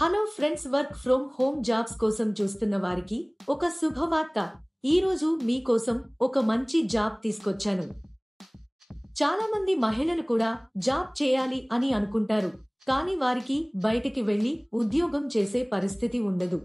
Hello friends work from home jobs కోసం చూస్తున్న వారికి ఒక శుభవార్త. ఈరోజు మీకోసం ఒక మంచి జాబ్ తీసుకొచ్చాను. చాలా మంది మహిళలు కూడా జాబ్ చేయాలి అని అనుకుంటారు కానీ వారికి బయటికి వెళ్ళి ఉద్యోగం చేసే పరిస్థితి ఉండదు.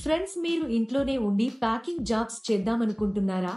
ఫ్రెండ్స్ మీరు ఇంట్లోనే ఉండి ప్యాకింగ్ జాబ్స్ చేద్దామనుకుంటున్నారా?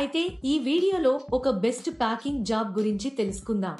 అయితే ఈ వీడియోలో ఒక బెస్ట్ ప్యాకింగ్ జాబ్ గురించి తెలుసుకుందాం.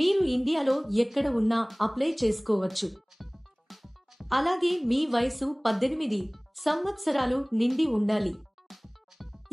మీరు ఇండియాలో ఎక్కడ ఉన్నా అప్లై చేసుకోవచ్చు. అలాగే మీ వయసు పద్దెనిమిది సంవత్సరాలు నిండి ఉండాలి.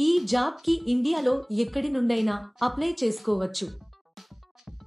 ఈ జాబ్కి ఇండియాలో ఎక్కడి నుండైనా అప్లై చేసుకోవచ్చు.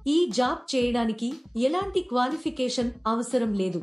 ఈ జాబ్ చేయడానికి ఎలాంటి క్వాలిఫికేషన్ అవసరం లేదు.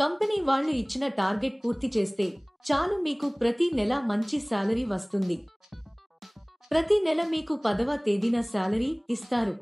కంపెనీ వాళ్ళు ఇచ్చిన టార్గెట్ పూర్తి చేస్తే చాలు మీకు ప్రతి నెల మంచి శాలరీ వస్తుంది. ప్రతి నెల మీకు పదవ తేదీన శాలరీ ఇస్తారు.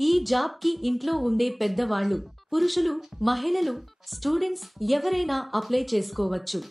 ఈ జాబ్కి ఇంట్లో ఉండే పెద్దవాళ్ళు పురుషులు మహిళలు స్టూడెంట్స్ ఎవరైనా అప్లై చేసుకోవచ్చు.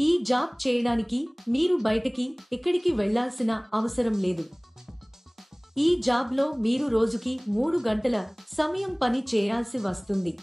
ఈ జాబ్ చేయడానికి మీరు బయటకి ఎక్కడికి వెళ్ళాల్సిన అవసరం లేదు. ఈ జాబ్లో మీరు రోజుకి మూడు గంటల సమయం పని చేయాల్సి వస్తుంది.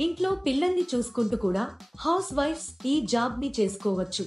ఇంట్లో పిల్లల్ని చూసుకుంటూ కూడా హౌస్ వైఫ్స్ ఈ జాబ్ని చేసుకోవచ్చు.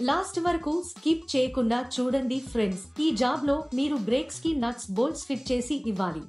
లాస్ట్ వరకు స్కిప్ చేయకుండా చూడండి ఫ్రెండ్స్. ఈ జాబ్లో మీరు బ్రేక్స్కి నట్స్ బోల్ట్స్ ఫిట్ చేసి ఇవ్వాలి.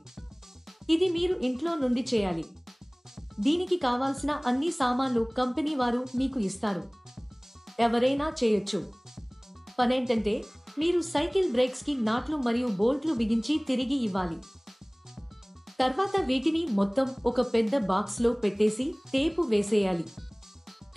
ఇది మీరు ఇంట్లో నుండి చేయాలి. దీనికి కావాల్సిన అన్ని సామాన్లు కంపెనీ వారు మీకు ఇస్తారు. ఎవరైనా చేయొచ్చు. పనేంటంటే మీరు సైకిల్ బ్రేక్స్కి నాట్లు మరియు బోల్ట్లు బిగించి తిరిగి ఇవ్వాలి. తర్వాత వీటిని మొత్తం ఒక పెద్ద బాక్స్లో పెట్టేసి టేపు వేసేయాలి.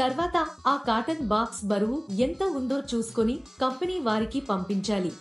తర్వాత ఆ కాటన్ బాక్స్ బరువు ఎంత ఉందో చూసుకొని కంపెనీ వారికి పంపించాలి.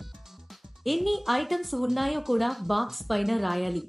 ఎన్ని ఐటమ్స్ ఉన్నాయో కూడా బాక్స్ పైన రాయాలి.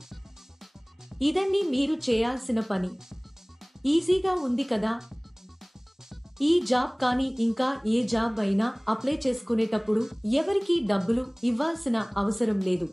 ఇదండి మీరు చేయాల్సిన పని. ఈజీగా ఉంది కదా. ఈ జాబ్ కానీ ఇంకా ఏ జాబ్ అయినా అప్లై చేసుకునేటప్పుడు ఎవరికీ డబ్బులు ఇవ్వాల్సిన అవసరం లేదు.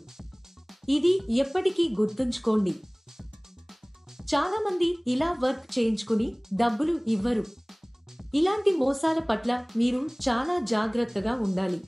ఇది ఎప్పటికీ గుర్తుంచుకోండి. చాలామంది ఇలా వర్క్ చేయించుకుని డబ్బులు ఇవ్వరు. ఇలాంటి మోసాల పట్ల మీరు చాలా జాగ్రత్తగా ఉండాలి.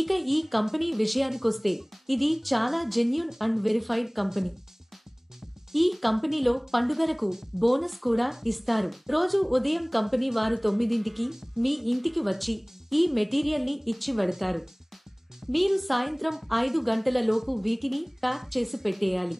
ఇక ఈ కంపెనీ విషయానికొస్తే ఇది చాలా జెన్యున్ అండ్ వెరిఫైడ్ కంపెనీ. ఈ కంపెనీలో పండుగలకు బోనస్ కూడా ఇస్తారు. రోజు ఉదయం కంపెనీ వారు తొమ్మిదింటికి మీ ఇంటికి వచ్చి ఈ మెటీరియల్ని ఇచ్చి వెడతారు మీరు సాయంత్రం ఐదు గంటల లోపు వీటిని ప్యాక్ చేసి పెట్టేయాలి.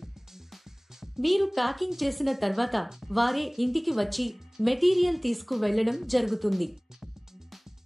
మీరు ప్యాకింగ్ చేసిన తర్వాత వారే ఇంటికి వచ్చి మెటీరియల్ తీసుకు వెళ్ళడం జరుగుతుంది.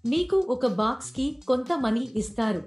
మీకు ఒక బాక్స్కి కొంత మనీ ఇస్తారు.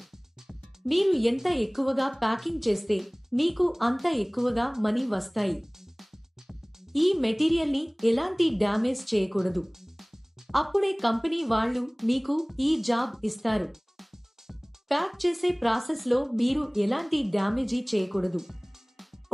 మీరు ఎంత ఎక్కువగా ప్యాకింగ్ చేస్తే మీకు అంత ఎక్కువగా మనీ వస్తాయి. ఈ మెటీరియల్ని ఎలాంటి డ్యామేజ్ చేయకూడదు. అప్పుడే కంపెనీ వాళ్ళు మీకు ఈ జాబ్ ఇస్తారు. ప్యాక్ చేసే ప్రాసెస్లో మీరు ఎలాంటి డ్యామేజీ చేయకూడదు.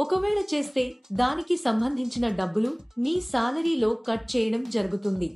ఒకవేళ చేస్తే దానికి సంబంధించిన డబ్బులు మీ సాలరీలో కట్ చేయడం జరుగుతుంది.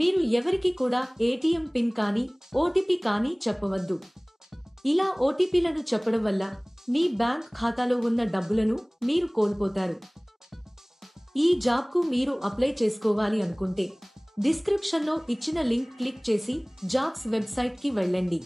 మీరు ఎవరికి కూడా ఏటీఎం పిన్ కానీ ఓటీపీ కానీ చెప్పవద్దు. ఇలా ఓటీపీలను చెప్పడం వల్ల మీ బ్యాంక్ ఖాతాలో ఉన్న డబ్బులను మీరు కోల్పోతారు. ఈ జాబ్కు మీరు అప్లై చేసుకోవాలి అనుకుంటే డిస్క్రిప్షన్లో ఇచ్చిన లింక్ క్లిక్ చేసి జాబ్స్ వెబ్సైట్కి వెళ్ళండి.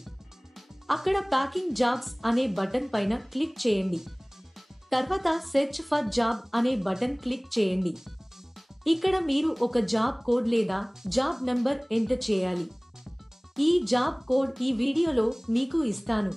అక్కడ ప్యాకింగ్ జాబ్స్ అనే బటన్ పైన క్లిక్ చేయండి. తర్వాత సెర్చ్ ఫర్ జాబ్ అనే బటన్ క్లిక్ చేయండి. ఇక్కడ మీరు ఒక జాబ్ కోడ్ లేదా జాబ్ నంబర్ ఎంటర్ చేయాలి. ఈ జాబ్ కోడ్ ఈ వీడియోలో మీకు ఇస్తాను.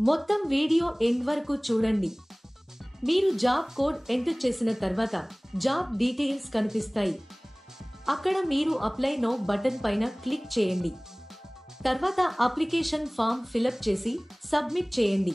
మొత్తం వీడియో ఎండ్ వరకు చూడండి. మీరు జాబ్ కోడ్ ఎంటర్ చేసిన తర్వాత జాబ్ డీటెయిల్స్ కనిపిస్తాయి. అక్కడ మీరు అప్లై నో బటన్ పైన క్లిక్ చేయండి. తర్వాత అప్లికేషన్ ఫామ్ ఫిలప్ చేసి సబ్మిట్ చేయండి.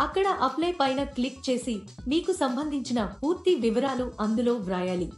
అక్కడ అప్లై పైన క్లిక్ చేసి మీకు సంబంధించిన పూర్తి వివరాలు అందులో వ్రాయాలి.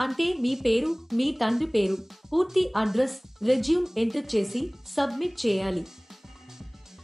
అంటే మీ పేరు మీ తండ్రి పేరు పూర్తి అడ్రస్ రెజ్యూమ్ ఎంటర్ చేసి సబ్మిట్ చేయాలి.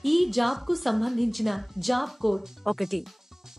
ఈ జాబ్కు సంబంధించిన జాబ్ కోడ్ ఒకటి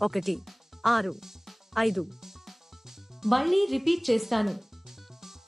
ఒకటి ఆరు ఐదు. మళ్ళీ రిపీట్ చేస్తాను.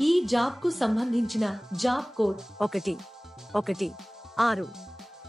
ఈ జాబ్కు సంబంధించిన జాబ్ కోడ్ ఒకటి ఒకటి ఆరు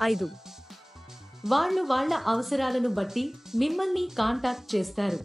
ఐదు. వాళ్ళు వాళ్ళ అవసరాలను బట్టి మిమ్మల్ని కాంటాక్ట్ చేస్తారు.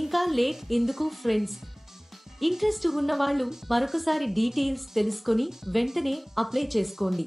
ఇంకా లేట్ ఎందుకు ఫ్రెండ్స్ ఇంట్రెస్ట్ ఉన్నవాళ్ళు మరొకసారి డీటెయిల్స్ తెలుసుకొని వెంటనే అప్లై చేసుకోండి.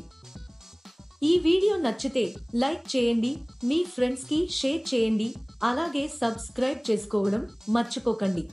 ఈ వీడియో నచ్చితే లైక్ చేయండి మీ ఫ్రెండ్స్కి షేర్ చేయండి అలాగే సబ్స్క్రైబ్ చేసుకోవడం మర్చిపోకండి.